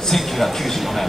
1995年。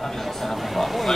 涙のセナはが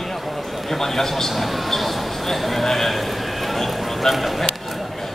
現場にいらっしゃいましたね。吉川さんですね、えー、この涙をね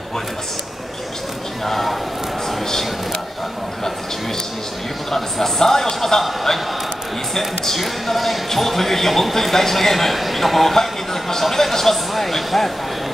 覚えてます。劇的なそういうシーンがあったこの9月17日ということなんですが。さあ吉村さん、はい、2017年今日という日本当に大事なゲーム。見どころを書いていただきました。お願いいたします、はい、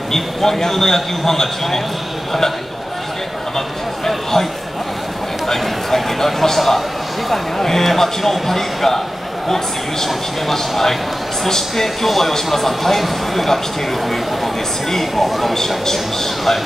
日本中の野球ファンが注目。する方で天口ですね。はい、はい、書いていただきましたが。えーまあ、昨日パ・リーグがホークス優勝を決めました、はい、そして今日は吉村さん台風が来ているということでセ・リーグは他の試合中止、はい、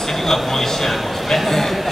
セ・リーグはこの1試合だけですね